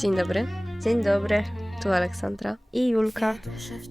Dzień dobry, Dzień dobry. tu Aleksandra. I Julka,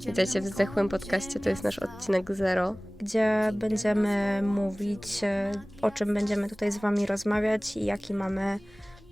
Witajcie w Zdechłym Podcaście, to jest nasz odcinek zero. gdzie będziemy mówić, e, o czym będziemy tutaj z Wami rozmawiać i jaki mamy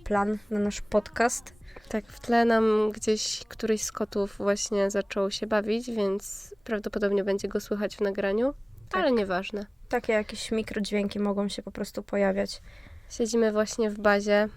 plan na nasz podcast. Tak, w tle nam gdzieś któryś z kotów właśnie zaczął się bawić, więc prawdopodobnie będzie go słychać w nagraniu, Tak. ale nieważne. Takie jakieś mikrodźwięki mogą się po prostu pojawiać. Siedzimy właśnie w bazie.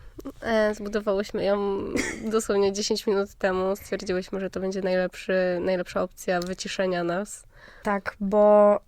E, zbudowałyśmy ją dosłownie 10 minut temu. Stwierdziłyśmy, że to będzie najlepszy, najlepsza opcja wyciszenia nas. Tak, bo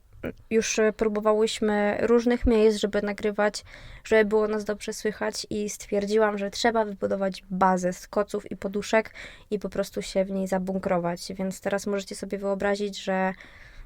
już próbowałyśmy różnych miejsc, żeby nagrywać, żeby było nas dobrze słychać i stwierdziłam, że trzeba wybudować bazę z koców i poduszek i po prostu się w niej zabunkrować. Więc teraz możecie sobie wyobrazić, że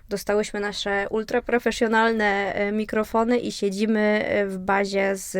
dostałyśmy nasze ultraprofesjonalne e, mikrofony i siedzimy e, w bazie z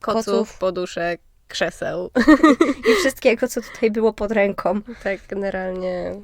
Koców, Kotów. poduszek, krzeseł. i wszystkiego, co tutaj było pod ręką. tak, generalnie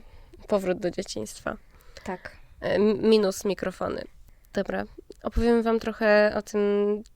powrót do dzieciństwa. Tak. E, minus mikrofony. Dobra, opowiem Wam trochę o tym,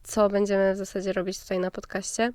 co będziemy w zasadzie robić tutaj na podcaście.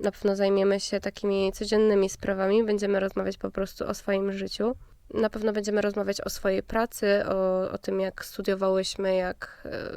Na pewno zajmiemy się takimi codziennymi sprawami, będziemy rozmawiać po prostu o swoim życiu. Na pewno będziemy rozmawiać o swojej pracy, o, o tym, jak studiowałyśmy, jak, e,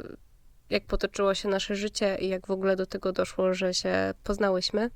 jak potoczyło się nasze życie i jak w ogóle do tego doszło, że się poznałyśmy.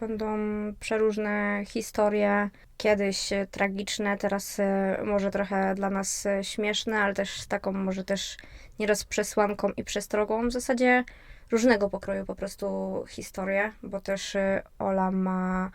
Będą przeróżne historie, kiedyś e, tragiczne, teraz e, może trochę dla nas śmieszne, ale też taką może też nieraz przesłanką i przestrogą. W zasadzie różnego pokroju po prostu historie, bo też Ola ma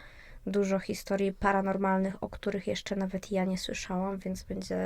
dużo historii paranormalnych, o których jeszcze nawet ja nie słyszałam, więc będzie,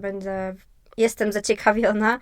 będę, jestem zaciekawiona,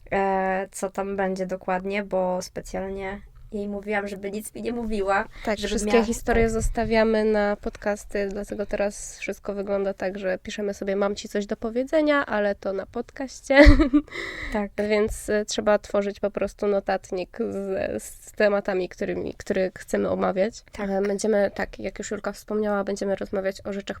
e, co tam będzie dokładnie, bo specjalnie jej mówiłam, żeby nic mi nie mówiła. Tak, wszystkie miała- historie tak. zostawiamy na podcasty, dlatego teraz wszystko wygląda tak, że piszemy sobie mam ci coś do powiedzenia, ale to na podcaście, Tak. więc y, trzeba tworzyć po prostu notatnik z, z tematami, którymi, które chcemy omawiać. Tak. E, Będziemy, tak, jak już Julka wspomniała, będziemy rozmawiać o rzeczach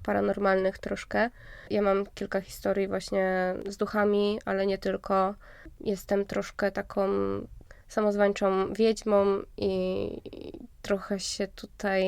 paranormalnych troszkę. Ja mam kilka historii właśnie z duchami, ale nie tylko. Jestem troszkę taką samozwańczą wiedźmą i trochę się tutaj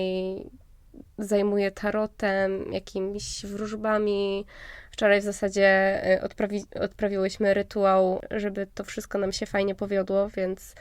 zajmuję tarotem, jakimiś wróżbami. Wczoraj w zasadzie y, odprawi, odprawiłyśmy rytuał, żeby to wszystko nam się fajnie powiodło, więc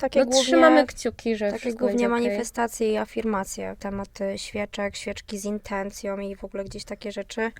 Takie no, głównie, trzymamy kciuki, że takie głównie manifestacje i afirmacje. Temat y, świeczek, świeczki z intencją i w ogóle gdzieś takie rzeczy.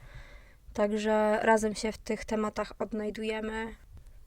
Także razem się w tych tematach odnajdujemy.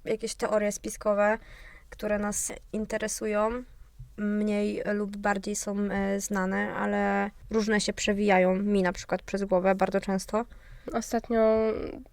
Jakieś teorie spiskowe, które nas interesują, mniej lub bardziej są e, znane, ale różne się przewijają mi na przykład przez głowę bardzo często. Ostatnio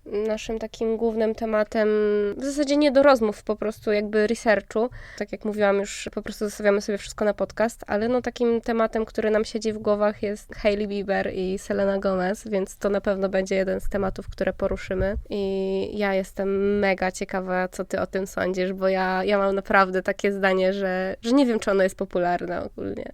naszym takim głównym tematem, w zasadzie nie do rozmów, po prostu jakby researchu, tak jak mówiłam już, po prostu zostawiamy sobie wszystko na podcast, ale no takim tematem, który nam siedzi w głowach jest Hailey Bieber i Selena Gomez, więc to na pewno będzie jeden z tematów, które poruszymy i ja jestem mega ciekawa, co ty o tym sądzisz, bo ja, ja mam naprawdę takie zdanie, że, że nie wiem, czy ono jest popularne ogólnie.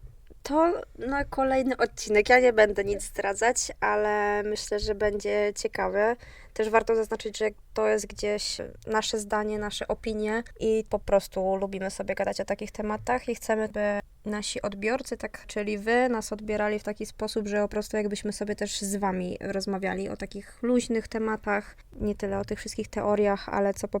To na kolejny odcinek. Ja nie będę nic zdradzać, ale myślę, że będzie ciekawe. Też warto zaznaczyć, że to jest gdzieś nasze zdanie, nasze opinie i po prostu lubimy sobie gadać o takich tematach i chcemy, by nasi odbiorcy, tak, czyli wy, nas odbierali w taki sposób, że po prostu jakbyśmy sobie też z wami rozmawiali o takich luźnych tematach, nie tyle o tych wszystkich teoriach, ale co po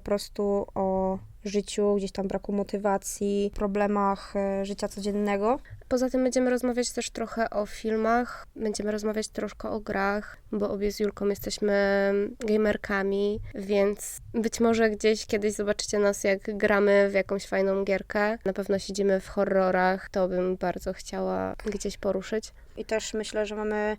prostu o życiu, gdzieś tam braku motywacji, problemach e, życia codziennego. Poza tym będziemy rozmawiać też trochę o filmach, będziemy rozmawiać troszkę o grach, bo obie z Julką jesteśmy gamerkami, więc być może gdzieś kiedyś zobaczycie nas, jak gramy w jakąś fajną gierkę. Na pewno siedzimy w horrorach, to bym bardzo chciała gdzieś poruszyć. I też myślę, że mamy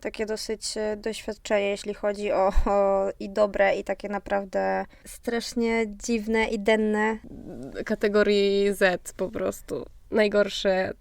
takie dosyć e, doświadczenie, jeśli chodzi o, o i dobre, i takie naprawdę strasznie dziwne i denne. Kategorii Z po prostu. Najgorsze,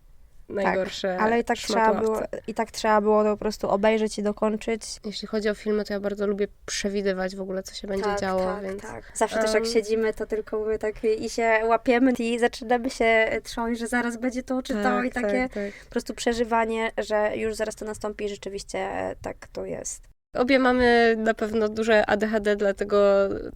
najgorsze Tak, Ale i tak, trzeba było, i tak trzeba było to po prostu obejrzeć i dokończyć. Jeśli chodzi o filmy, to ja bardzo lubię przewidywać w ogóle, co się będzie działo, tak, więc... tak. Zawsze też jak siedzimy, to tylko my tak i się łapiemy i zaczynamy się trząść, że zaraz będzie to czy to i takie tak, tak. po prostu przeżywanie, że już zaraz to nastąpi i rzeczywiście tak to jest. Obie mamy na pewno duże ADHD, dlatego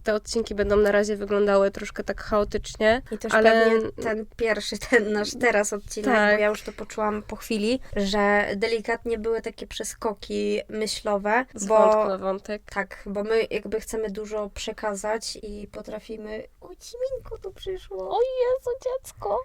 te odcinki będą na razie wyglądały troszkę tak chaotycznie. I też Ale- pewnie ten pierwszy, ten nasz teraz odcinek, Tak. bo ja już to poczułam po chwili, że delikatnie były takie przeskoki myślowe, Z bo wątku na wątek. tak, bo my jakby chcemy dużo przekazać i potrafimy... O, Ciminko tu przyszło. O Jezu, dziecko!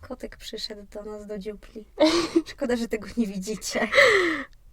Kotek przyszedł do nas do dziupli. Szkoda, że tego nie widzicie.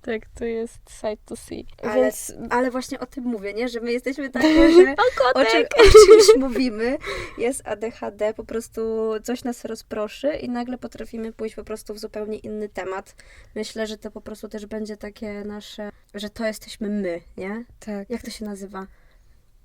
Tak, to jest sight to see. Ale- Więc... Ale właśnie o tym mówię, nie? Że my jesteśmy takie, że O, czym, o czymś mówimy, jest ADHD, po prostu coś nas rozproszy i nagle potrafimy pójść po prostu w zupełnie inny temat. Myślę, że to po prostu też będzie takie nasze, że to jesteśmy my, nie? Tak, Jak to się nazywa?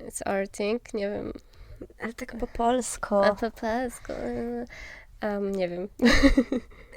it's our thing, nie wiem. Ale tak po polsku. A po polsku... Um, nie wiem.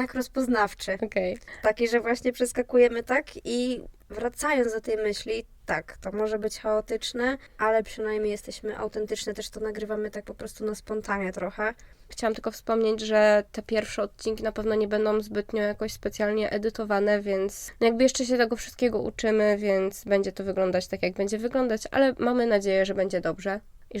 Znak rozpoznawczy. Okej. Taki, że właśnie przeskakujemy tak i wracając do tej myśli, tak, to może być chaotyczne, ale przynajmniej jesteśmy autentyczne, też to nagrywamy tak po prostu na spontanie trochę. Chciałam tylko wspomnieć, że te pierwsze odcinki na pewno nie będą zbytnio jakoś specjalnie edytowane, więc no jakby jeszcze się tego wszystkiego uczymy, więc będzie to wyglądać tak, jak będzie wyglądać, ale mamy nadzieję, że będzie dobrze i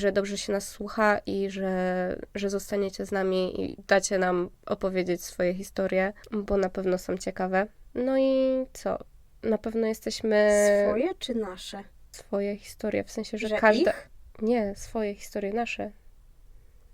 że dobrze się nas słucha i że, że zostaniecie z nami i dacie nam opowiedzieć swoje historie, bo na pewno są ciekawe. No i co? Na pewno jesteśmy... Swoje czy nasze? Swoje historie, w sensie, że, Że każda... ich? Nie, swoje historie, nasze.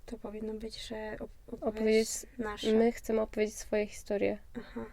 To powinno być, że op- Opowiedzieć opowiedzieć nasze. My chcemy opowiedzieć swoje historie. Aha.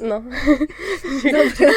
No. Dobra,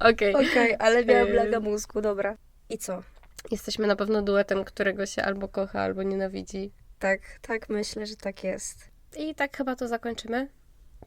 Okej. okej, ale miałam laga mózgu, dobra. I co? Jesteśmy na pewno duetem, którego się albo kocha, albo nienawidzi. Tak, tak myślę, że tak jest. I tak chyba to zakończymy.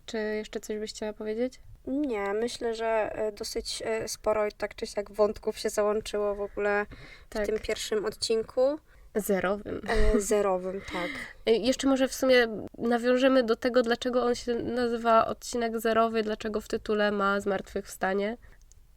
Czy jeszcze coś byś chciała powiedzieć? Nie, myślę, że e, dosyć e, sporo i tak czy siak wątków się załączyło w ogóle Tak. w tym pierwszym odcinku. Zerowym. E, zerowym, tak. Y, Jeszcze może w sumie nawiążemy do tego, dlaczego on się nazywa odcinek zerowy, dlaczego w tytule ma Zmartwychwstanie.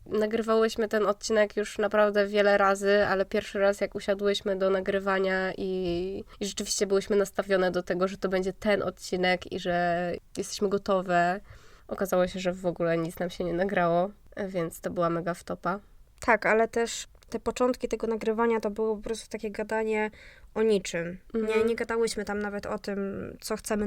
Nagrywałyśmy ten odcinek już naprawdę wiele razy, ale pierwszy raz jak usiadłyśmy do nagrywania i, i rzeczywiście byłyśmy nastawione do tego, że to będzie ten odcinek i że jesteśmy gotowe. Okazało się, że w ogóle nic nam się nie nagrało, więc to była mega wtopa. Tak, ale też te początki tego nagrywania to było po prostu takie gadanie o niczym. Nie, Mhm. nie gadałyśmy tam nawet o tym, co chcemy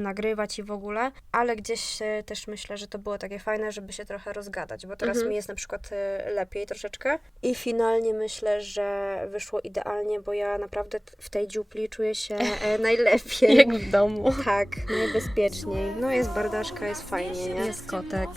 nagrywać i w ogóle, ale gdzieś e, też myślę, że to było takie fajne, żeby się trochę rozgadać, bo teraz Mhm. mi jest na przykład e, lepiej troszeczkę. I finalnie myślę, że wyszło idealnie, bo ja naprawdę w tej dziupli czuję się e, najlepiej. Jak w domu. Tak, najbezpieczniej. No jest bardaszka, jest fajnie, nie? Jest kotek.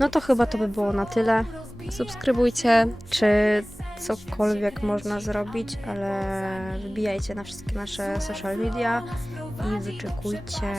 No to chyba to by było na tyle. Subskrybujcie. czy cokolwiek można zrobić, ale wybijajcie na wszystkie nasze social media i wyczekujcie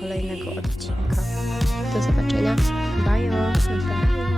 kolejnego odcinka. Do zobaczenia. Bye! Ironia